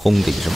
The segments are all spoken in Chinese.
轰的一声，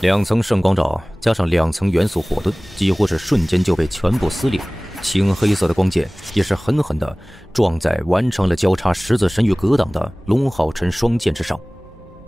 两层圣光罩加上两层元素火盾，几乎是瞬间就被全部撕裂。青黑色的光剑也是狠狠地撞在完成了交叉十字神域格挡的龙浩辰双剑之上。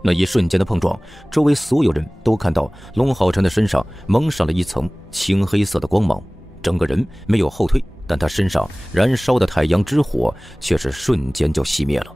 那一瞬间的碰撞，周围所有人都看到龙浩辰的身上蒙上了一层青黑色的光芒，整个人没有后退，但他身上燃烧的太阳之火却是瞬间就熄灭了。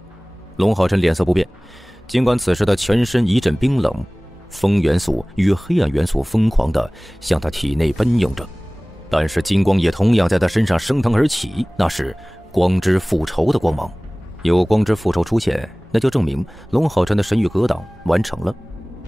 龙浩辰脸色不变，尽管此时的全身一阵冰冷。风元素与黑暗元素疯狂地向他体内奔涌着，但是金光也同样在他身上升腾而起，那是光之复仇的光芒。有光之复仇出现，那就证明龙浩辰的神域格挡完成了。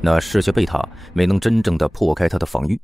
那嗜血贝塔没能真正的破开他的防御。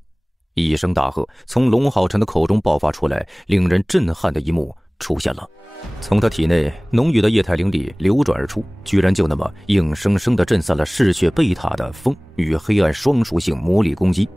一声大喝从龙浩辰的口中爆发出来，令人震撼的一幕出现了。从他体内浓郁的液态灵力流转而出，居然就那么硬生生地震散了嗜血贝塔的风与黑暗双属性魔力攻击。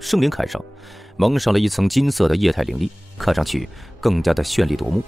圣灵铠上蒙上了一层金色的液态灵力，看上去更加的绚丽夺目。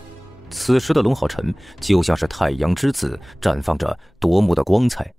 此时的龙浩辰就像是太阳之子，绽放着夺目的光彩。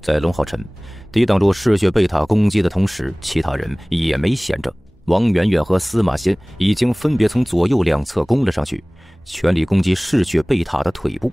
在龙浩辰抵挡住嗜血贝塔攻击的同时，其他人也没闲着。王媛媛和司马仙已经分别从左右两侧攻了上去。全力攻击嗜血贝塔的腿部，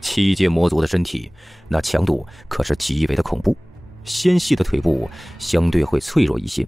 七阶魔族的身体，那强度可是极为的恐怖。纤细的腿部相对会脆弱一些，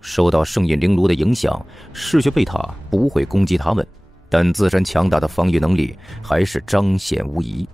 受到圣印灵炉的影响，嗜血贝塔不会攻击他们，但自身强大的防御能力还是彰显无疑。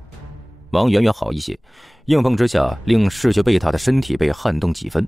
王媛媛好一些，硬碰之下，令嗜血贝塔的身体被撼动几分，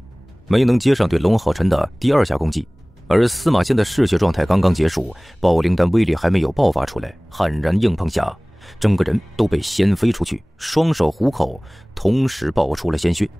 没能接上对龙浩辰的第二下攻击。而司马迁的嗜血状态刚刚结束，爆灵丹威力还没有爆发出来，悍然硬碰下，整个人都被掀飞出去，双手虎口同时爆出了鲜血。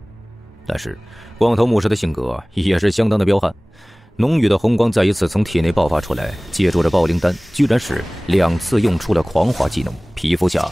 但是，光头牧师的性格也是相当的彪悍，浓郁的红光再一次从体内爆发出来，借助着爆灵丹，居然是两次用出了狂化技能，皮肤下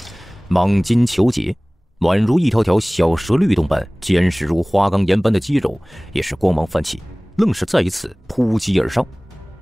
蟒筋球结，宛如一条条小蛇律动般坚实如花岗岩般的肌肉，也是光芒泛起。愣是再一次扑击而上，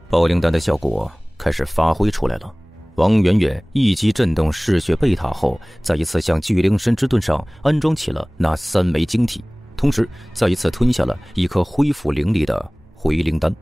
爆灵丹的效果开始发挥出来了。王媛媛一击震动嗜血贝塔后，再一次向巨灵神之盾上安装起了那三枚晶体，同时再一次吞下了一颗恢复灵力的回灵丹。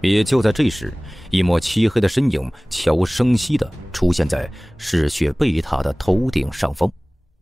也就在这时，一抹漆黑的身影悄无声息地出现在嗜血贝塔的头顶上方，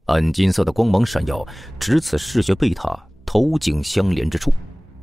暗金色的光芒闪耀，直刺嗜血贝塔头颈相连之处。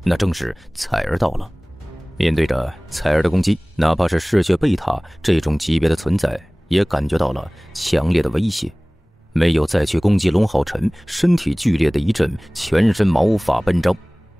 那正是彩儿到了。面对着彩儿的攻击，哪怕是嗜血贝塔这种级别的存在，也感觉到了强烈的威胁。没有再去攻击龙浩辰，身体剧烈的一震，全身毛发奔张，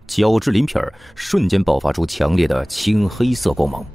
角质鳞片瞬间爆发出强烈的青黑色光芒。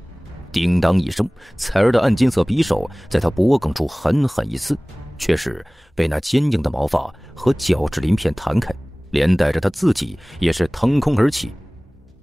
叮当一声，彩儿的暗金色匕首在他脖颈处狠狠一刺，却是被那坚硬的毛发和角质鳞片弹开。连带着他自己也是腾空而起，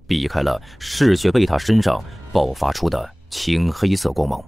避开了嗜血贝塔身上爆发出的青黑色光芒。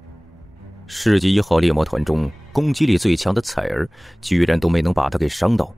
世纪一号猎魔团中攻击力最强的彩儿，居然都没能把他给伤到。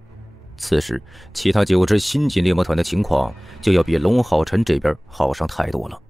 此时，其他九只新晋猎魔团的情况就要比龙浩辰这边好上太多了。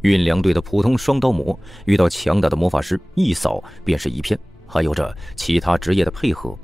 运粮队的普通双刀魔遇到强大的魔法师，一扫便是一片，还有着其他职业的配合。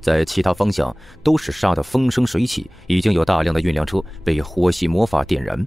在其他方向都是杀得风生水起，已经有大量的运粮车被火系魔法点燃。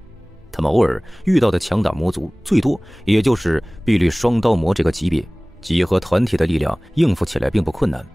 他们偶尔遇到的强大魔族，最多也就是碧绿双刀魔这个级别，集合团体的力量应付起来并不困难。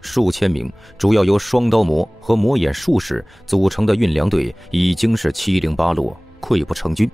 数千名主要由双刀魔和魔眼术士组成的运粮队已经是七零八落，溃不成军。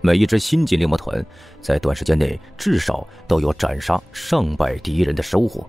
每一支新晋猎魔团在短时间内至少都有斩杀上百敌人的收获。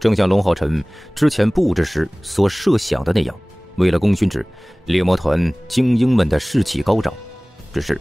正像龙浩辰之前布置时所设想的那样，为了功勋制，猎魔团精英们的士气高涨。只是，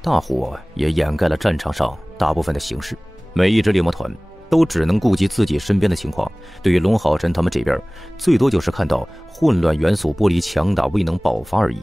大火也掩盖了战场上大部分的形势。每一支猎魔团都只能顾及自己身边的情况。对于龙浩辰他们这边，最多就是看到混乱元素玻璃强大威能爆发而已。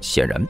显然，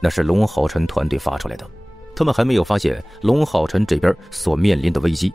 那是龙浩辰团队发出来的。他们还没有发现龙浩辰这边所面临的危机。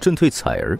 震退彩儿。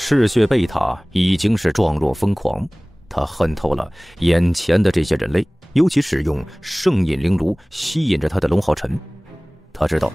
嗜血贝塔已经是状若疯狂，他恨透了眼前的这些人类，尤其是用圣隐灵炉吸引着他的龙浩辰。他知道，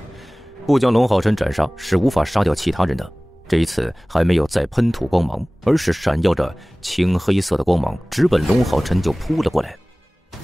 不将龙浩辰斩杀是无法杀掉其他人的。这一次还没有再喷吐光芒，而是闪耀着青黑色的光芒，直奔龙浩辰就扑了过来。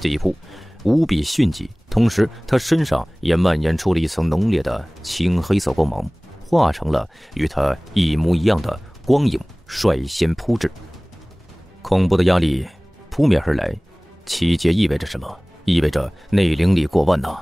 这一扑无比迅疾，同时他身上也蔓延出了一层浓烈的青黑色光芒，化成了与他一模一样的光影，率先扑至。恐怖的压力扑面而来，七阶意味着什么？意味着内灵力过万呐！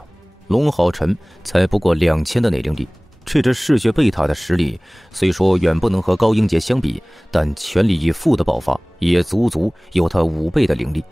龙浩辰才不过两千的内灵力，这只嗜血贝塔的实力虽说远不能和高英杰相比，但全力以赴的爆发也足足有他五倍的灵力，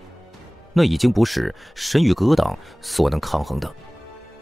那已经不是神域格挡所能抗衡的。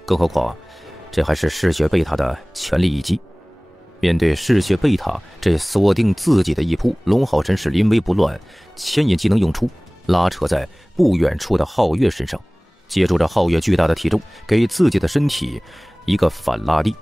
更何况，这还是嗜血贝塔的全力一击。面对嗜血贝塔这锁定自己的一扑，龙浩辰是临危不乱，牵引技能用出，拉扯在不远处的皓月身上。借助着皓月巨大的体重，给自己的身体一个反拉力，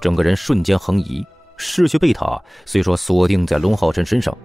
整个人瞬间横移。嗜血贝塔虽说锁定在龙浩辰身上，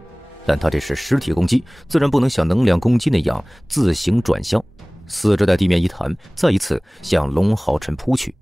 但他这是实体攻击，自然不能像能量攻击那样自行转向。四肢在地面一弹，再一次向龙浩辰扑去。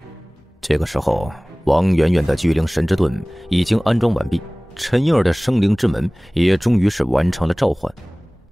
这个时候，王媛媛的巨灵神之盾已经安装完毕，陈婴儿的生灵之门也终于是完成了召唤。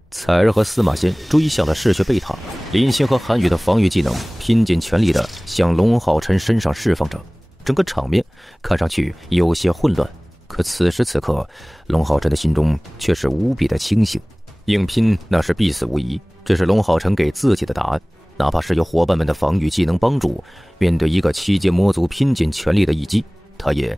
彩儿和司马仙追向了嗜血贝塔，林星和韩宇的防御技能拼尽全力的向龙浩辰身上释放着，整个场面看上去有些混乱。可此时此刻，龙浩辰的心中却是无比的清醒。硬拼那是必死无疑，这是龙浩辰给自己的答案。哪怕是有伙伴们的防御技能帮助，面对一个七阶魔族拼尽全力的一击，他也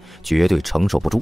绝对承受不住。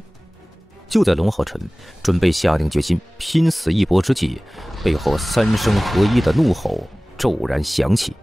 就在龙浩辰准备下定决心拼死一搏之际，背后三声合一的怒吼骤然响起，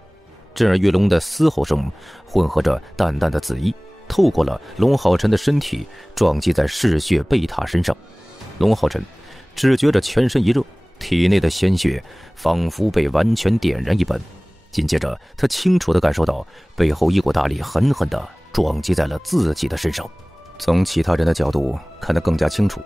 震耳欲聋的嘶吼声混合着淡淡的紫意，透过了龙浩辰的身体，撞击在嗜血贝塔身上。龙浩辰只觉着全身一热，体内的鲜血仿佛被完全点燃一般。紧接着，他清楚地感受到背后一股大力狠狠地撞击在了自己的身上。从其他人的角度看得更加清楚，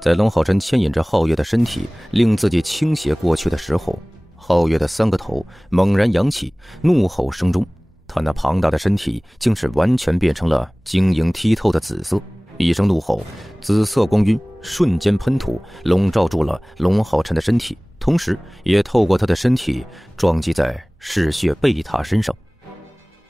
在龙浩辰牵引着皓月的身体令自己倾斜过去的时候，皓月的三个头猛然扬起，怒吼声中，他那庞大的身体竟是完全变成了晶莹剔透的紫色。一声怒吼，紫色光晕瞬间喷吐，笼罩住了龙浩辰的身体，同时也透过他的身体撞击在嗜血贝塔身上。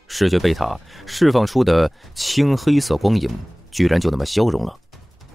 嗜血贝塔释放出的青黑色光影。居然就那么消融了，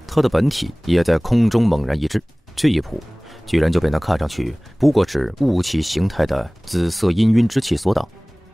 他的本体也在空中猛然一滞，这一扑，居然就被那看上去不过是雾气形态的紫色氤氲之气所挡，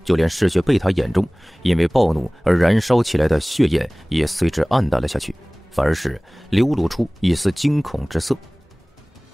就连嗜血贝塔眼中因为暴怒而燃烧起来的血焰也随之暗淡了下去，反而是流露出一丝惊恐之色。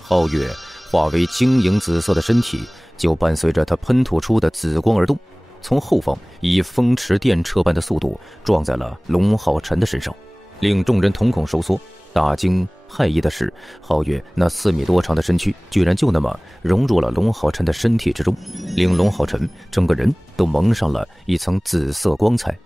皓月化为晶莹紫色的身体，就伴随着他喷吐出的紫光而动，从后方以风驰电掣般的速度撞在了龙浩辰的身上。令众人瞳孔收缩，大惊骇异的是，皓月那四米多长的身躯，居然就那么融入了龙浩辰的身体之中，令龙浩辰整个人都蒙上了一层紫色光彩。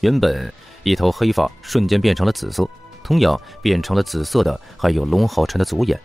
原本一头黑发瞬间变成了紫色，同样变成了紫色的还有龙浩辰的左眼，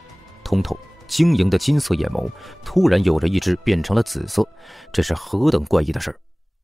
通透晶莹的金色眼眸突然有着一只变成了紫色，这是何等怪异的事儿！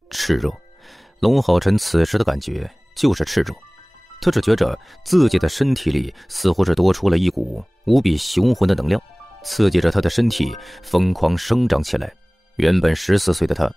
炽热，龙浩辰此时的感觉就是炽热。他只觉着自己的身体里似乎是多出了一股无比雄浑的能量，刺激着他的身体疯狂生长起来。原本十四岁的他，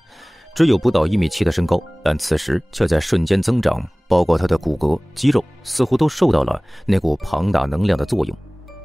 只有不到一米七的身高，但此时却在瞬间增长，包括他的骨骼、肌肉，似乎都受到了那股庞大能量的作用。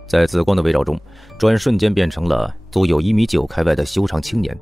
在紫光的围绕中，转瞬间变成了足有一米九开外的修长青年。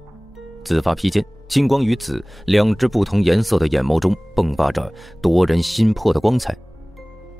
紫发披肩，金光与紫两只不同颜色的眼眸中迸发着夺人心魄的光彩。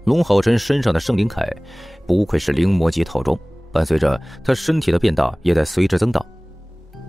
龙浩辰身上的圣灵铠，不愧是灵魔级套装，伴随着他身体的变大，也在随之增大。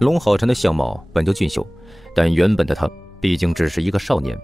龙浩辰的相貌本就俊秀，但原本的他毕竟只是一个少年，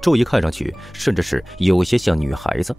这一看上去甚至是有些像女孩子。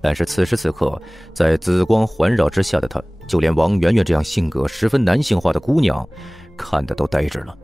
但是此时此刻，在紫光环绕之下的他，就连王媛媛这样性格十分男性化的姑娘，看的都呆滞了。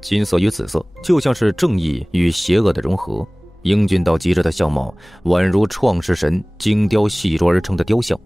金色与紫色，就像是正义与邪恶的融合。英俊到极致的相貌，宛如创世神精雕细琢而成的雕像，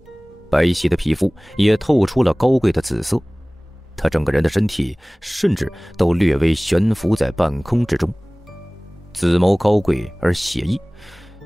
白皙的皮肤也透出了高贵的紫色。他整个人的身体甚至都略微悬浮在半空之中。紫眸高贵而写意，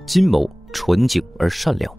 金眸纯净而善良，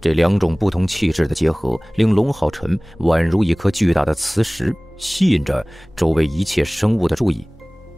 这两种不同气质的结合，令龙浩辰宛如一颗巨大的磁石，吸引着周围一切生物的注意。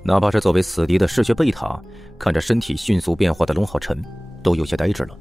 哪怕是作为死敌的嗜血贝塔，看着身体迅速变化的龙浩辰，都有些呆滞了，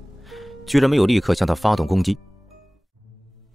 居然没有立刻向他发动攻击。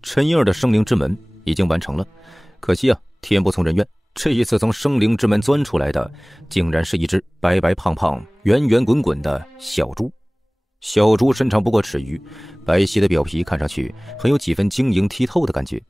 陈英儿的生灵之门已经完成了，可惜啊，天不从人愿，这一次从生灵之门钻出来的，竟然是一只白白胖胖、圆圆滚滚的小猪。小猪身长不过尺余，白皙的表皮看上去很有几分晶莹剔透的感觉。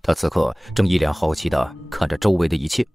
它此刻正一脸好奇地看着周围的一切。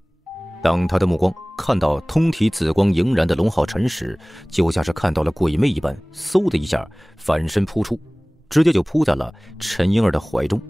当他的目光看到通体紫光莹然的龙浩辰时，就像是看到了鬼魅一般，嗖的一下反身扑出，直接就扑在了陈婴儿的怀中，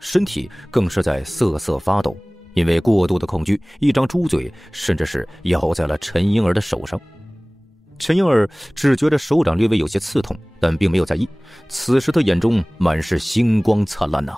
身体更是在瑟瑟发抖，因为过度的恐惧，一张猪嘴甚至是咬在了陈婴儿的手上。陈婴儿只觉得手掌略微有些刺痛，但并没有在意。此时他眼中满是星光灿烂呐！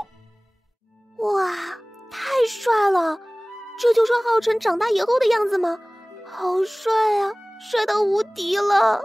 这就是浩辰长大以后的样子吗？好帅啊，帅到无敌了！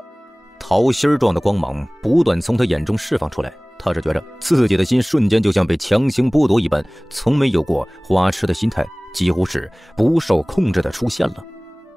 桃心状的光芒不断从他眼中释放出来，他只觉着自己的心瞬间就像被强行剥夺一般，从没有过花痴的心态，几乎是不受控制的出现了。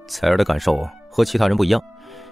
彩儿的感受和其他人不一样。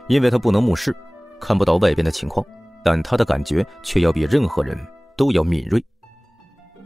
因为他不能目视，看不到外边的情况，但他的感觉却要比任何人都要敏锐。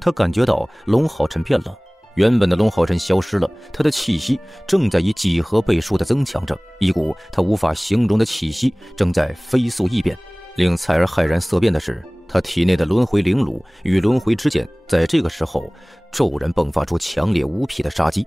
他感觉到龙浩辰变了，原本的龙浩辰消失了，他的气息正在以几何倍数的增强着，一股他无法形容的气息正在飞速异变。令蔡儿骇然色变的是，他体内的轮回灵炉与轮回之剑在这个时候骤然迸发出强烈无匹的杀机。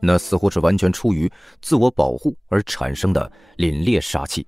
那似乎是完全出于自我保护而产生的凛冽杀气。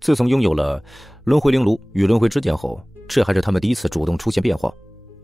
自从拥有了轮回灵炉与轮回之剑后，这还是他们第一次主动出现变化。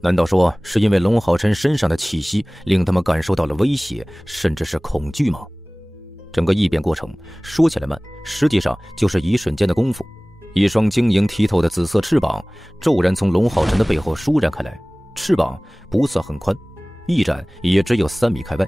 难道说是因为龙浩辰身上的气息令他们感受到了威胁，甚至是恐惧吗？整个异变过程说起来慢，实际上就是一瞬间的功夫。一双晶莹剔透的紫色翅膀骤然从龙浩辰的背后舒展开来，翅膀不算很宽，翼展也只有三米开外。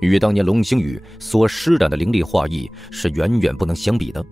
与当年龙星宇所施展的灵力化翼是远远不能相比的，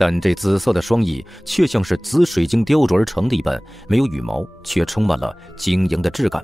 但这紫色的双翼却像是紫水晶雕琢而成的一般，没有羽毛，却充满了晶莹的质感。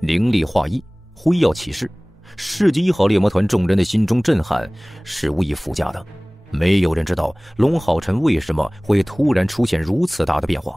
灵力化翼，辉耀启示，世纪一号猎魔团众人的心中震撼是无以复加的。没有人知道龙浩辰为什么会突然出现如此大的变化，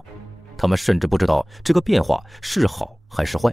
他们甚至不知道这个变化是好还是坏。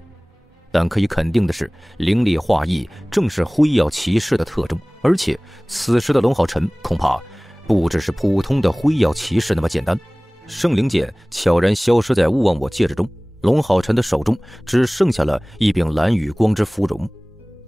但可以肯定的是，灵力化翼正是辉耀骑士的特征，而且此时的龙浩辰恐怕不只是普通的辉耀骑士那么简单。圣灵剑悄然消失在勿忘我戒指中，龙浩辰的手中只剩下了一柄蓝与光之芙蓉，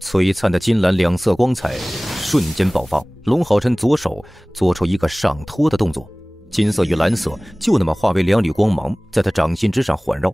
璀璨的金蓝两色光彩瞬间爆发。龙浩辰左手做出一个上托的动作，金色与蓝色就那么化为两缕光芒，在他掌心之上环绕。